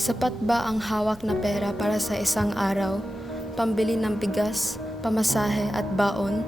Sapat ba ang hawak na pera para sa isang araw? Pambili ng bigas, pamasahe at baon?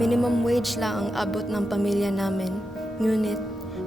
Minimum wage lang ang abot ng pamilya namin. Ngunit,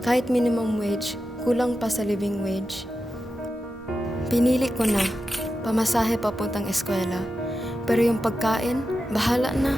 kahit minimum wage, kulang pa sa living wage. Pinili ko na, pamasahe papuntang eskwela. Pero yung pagkain, bahala na.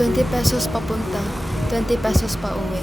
Twenty pesos papunta, 20 pesos pa uwi.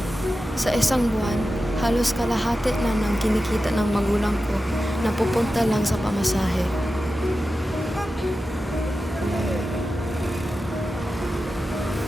Sa isang buwan, halos kalahati na ng kinikita ng magulang ko na pupunta lang sa pamasahe.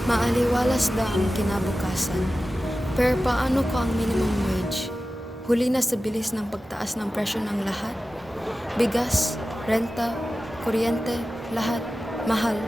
Maaliwalas da ang kinabukasan. Pero paano ko ang minimum wage? Huli na sa bilis ng pagtaas ng presyo ng lahat. Bigas, renta, kuryente, lahat, mahal.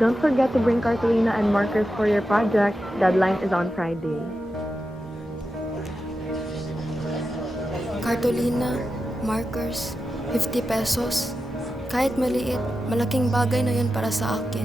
Don't forget to bring cartolina and markers for your project. Deadline is on Friday. Cartolina, markers, 50 pesos. Kahit maliit, malaking bagay na yun para sa akin.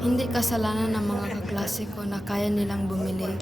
Hindi kasalanan ng mga kaklase ko na kaya nilang bumili.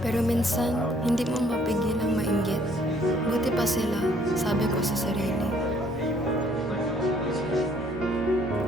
Pero minsan, hindi mo mapigilang mainggit. Buti pa sila, sabi ko sa sarili.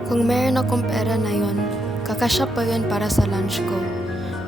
Kung meron akong pera na yon, kakasya pa yun para sa lunch ko.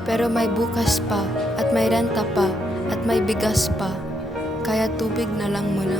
Pero may bukas pa, at may renta pa, at may bigas pa. Kaya tubig na lang muna.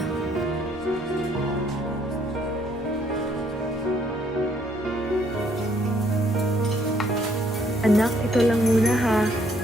Anak, ito lang muna ha.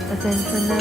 Pasensya na.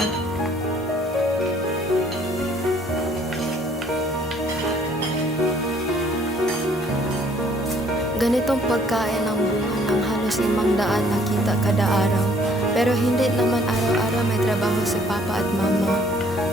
Ganitong pagkain ang bunga ng halos limang daan na kita kada araw. Pero hindi naman araw-araw may trabaho si Papa at Mama.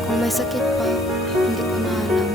Kung may sakit pa, hindi ko na alam.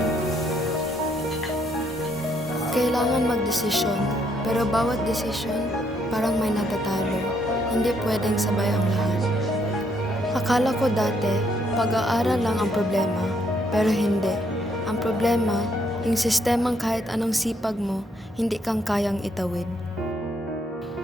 Kailangan magdesisyon, pero bawat desisyon parang may natatalo. Hindi pwedeng sabay ang lahat. Akala ko dati, pag-aaral lang ang problema, pero hindi. Ang problema, yung sistemang kahit anong sipag mo, hindi kang kayang itawid.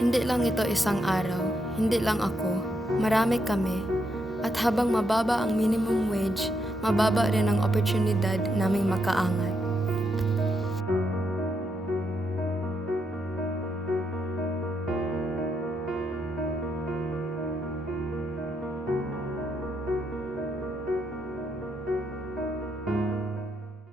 Hindi lang ito isang araw, hindi lang ako, marami kami. At habang mababa ang minimum wage, mababa rin ang oportunidad naming makaangat.